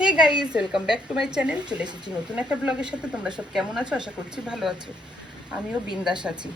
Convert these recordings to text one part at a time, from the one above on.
Hey guys welcome back to my channel. চলে এসেছি নতুন একটা ব্লগের সাথে। তোমরা সব কেমন আছো? আশা করছি ভালো আছো। আমিও বিন্দাস আছি।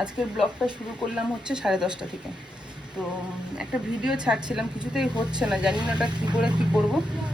আজকের ব্লগটা শুরু করলাম হচ্ছে সাড়ে দশটা থেকে। তো একটা ভিডিও ছাড়ছিলাম কিছুতেই হচ্ছে না। জানি না ওটা কী করে কী করব।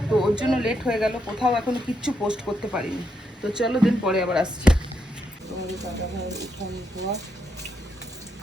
তো ওর জন্য লেট হয়ে গেল। কোথাও এখনও কিচ্ছু পোস্ট করতে পারিনি। তো চলো দিন পরে আবার আসছি। দাদা ভাই উঠান ধোয়া।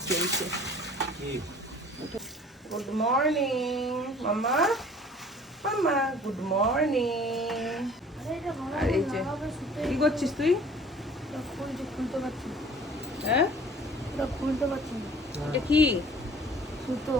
চলছে। গুড মর্নিং মামা গুড মর্নিং আর এই যে কি করছিস তুই? খুলতে পারছি হ্যাঁ? খুলতে পারছি এটা কি? সুতো।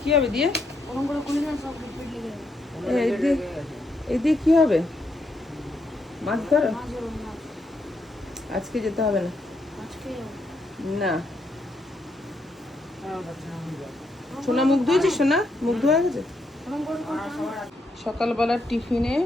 কি হবে দিয়ে? ওরকম করে খুলি না সব লেগে এই দিয়ে কি হবে? মাছ ধরো। আজকে যেতে হবে না। না। সোনা মুখ ধুয়েছিস সোনা? মুখ ধোয়া গেছে? সকালবেলার টিফিনে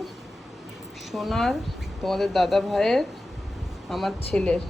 সোনার তোমাদের দাদা ভাইয়ের আমার ছেলের।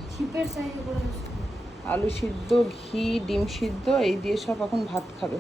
আলু সিদ্ধ ঘি ডিম সিদ্ধ এই দিয়ে সব এখন ভাত খাবে।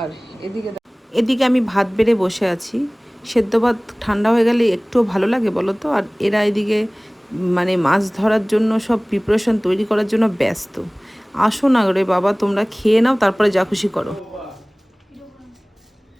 আর এদিকে এদিকে আমি ভাত বেড়ে বসে আছি। সেদ্ধ ভাত ঠান্ডা হয়ে গেলে একটুও ভালো লাগে বলো তো? আর এরা এদিকে মানে মাছ ধরার জন্য সব প্রিপারেশন তৈরি করার জন্য ব্যস্ত। আসো না রে বাবা তোমরা খেয়ে নাও তারপরে যা খুশি করো।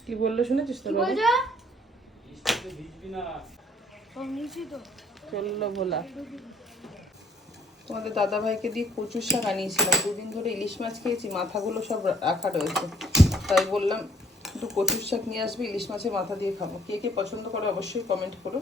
কি বলল শুনেছিস তো চলল ভোলা। তোমাদের দাদা ভাইকে দিয়ে কচুর শাক আনিয়েছিলাম। দুদিন ধরে ইলিশ মাছ খেয়েছি মাথাগুলো সব রাখা রয়েছে। তাই বললাম একটু কচুর শাক নিয়ে আসবে ইলিশ মাছের মাথা দিয়ে খাব। কে কে পছন্দ করে অবশ্যই কমেন্ট করো।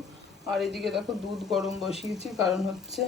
আর এদিকে দেখো দুধ গরম বসিয়েছি কারণ হচ্ছে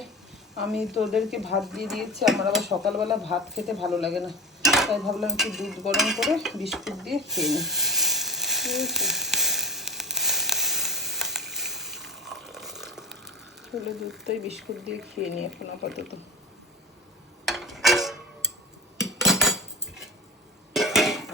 আমি তোদেরকে ভাত দিয়ে দিয়েছি আমার আবার সকালবেলা ভাত খেতে ভালো লাগে না। তাই ভাবলাম একটু দুধ গরম করে বিস্কুট দিয়ে খেয়ে নিই। ছোলে দুধটাই বিস্কুট দিয়ে খেয়ে নিই এখন আপাতত।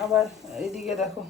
আবার এদিকে দেখো।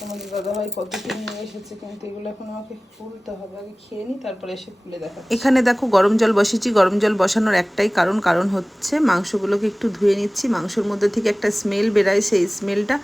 তোমাদের দাদাভাই কত কি নিয়ে এসেছে, কিন্তু এগুলো এখন আমাকে খুলতে হবে। আগে খেয়ে নিই, তারপরে এসে খুলে দেখা এখানে দেখো গরম জল বসেছি। গরম জল বসানোর একটাই কারণ কারণ হচ্ছে মাংসগুলোকে একটু ধুয়ে নিচ্ছি। মাংসের মধ্যে থেকে একটা স্মেল বেরায়, সেই স্মেলটা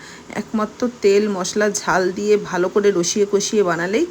একমাত্র তেল, মশলা, ঝাল দিয়ে ভালো করে রসিয়ে কষিয়ে বানালেই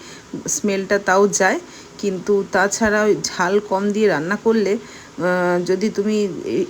স্মেলটা তাও যায়। কিন্তু তাছাড়া ঝাল কম দিয়ে রান্না করলে যদি তুমি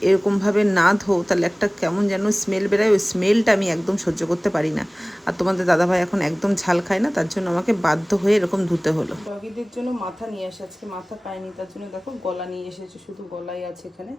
এরকমভাবে না ধো তাহলে একটা কেমন যেন স্মেল বেরোয়। ওই স্মেলটা আমি একদম সহ্য করতে পারি না। আর তোমাদের দাদাভাই এখন একদম ঝাল খায় না, তার জন্য আমাকে বাধ্য হয়ে এরকম ধুতে হলো। ডগিদের জন্য মাথা নিয়ে আসে, আজকে মাথা পায়নি তার জন্য দেখো গলা নিয়ে এসেছে, শুধু গলাই আছে এখানে।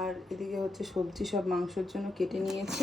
আর এদিকে হচ্ছে সবজি সব মাংসের জন্য কেটে নিয়েছি।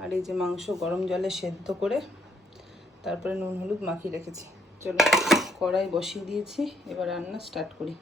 আর এই যে মাংস গরম জলে সেদ্ধ করে তারপরে নুন, হলুদ মাখিয়ে রেখেছি। চলো কড়াই বসিয়ে দিয়েছি, এবার রান্না স্টার্ট করি।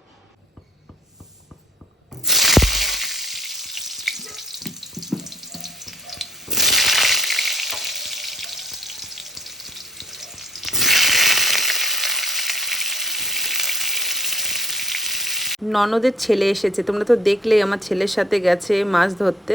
ননদের ছেলে এসেছে। তোমরা তো দেখলেই আমার ছেলের সাথে গেছে মাছ ধরতে।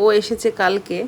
ও এসেছে কালকে,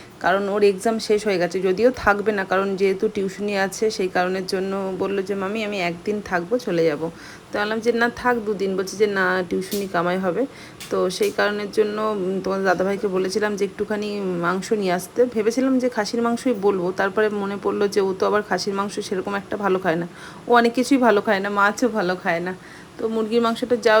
কারণ ওর এক্সাম শেষ হয়ে গেছে। যদিও থাকবে না, কারণ যেহেতু টিউশনি আছে, সেই কারণের জন্য বলল যে, মামি, আমি একদিন থাকব, চলে যাব। তো বললাম যে, না থাক, দুদিন। বলছে যে, না, টিউশনি কামাই হবে। তো সেই কারণের জন্য তোমার দাদাভাইকে বলেছিলাম যে, একটুখানি মাংস নিয়ে আসতে। ভেবেছিলাম যে, খাসির মাংসই বলব। তারপরে মনে পড়ল যে, ও তো আবার খাসির মাংস সেরকম একটা ভালো খায় না। ও অনেক কিছুই ভালো খায় না, মাছও ভালো খায় না। তো মুরগির মাংসটা যাও,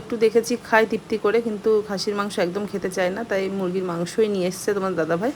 একটু দেখেছি, খাই তৃপ্তি করে, কিন্তু খাসির মাংস একদম খেতে চায় না, তাই মুরগির মাংসই নিয়ে এসছে তোমার দাদাভাই।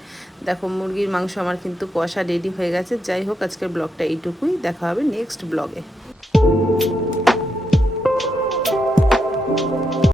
দেখো, মুরগির মাংস আমার কিন্তু কষা রেডি হয়ে গেছে। যাই হোক, আজকের ব্লগটা এইটুকুই। দেখা হবে নেক্সট ব্লগে।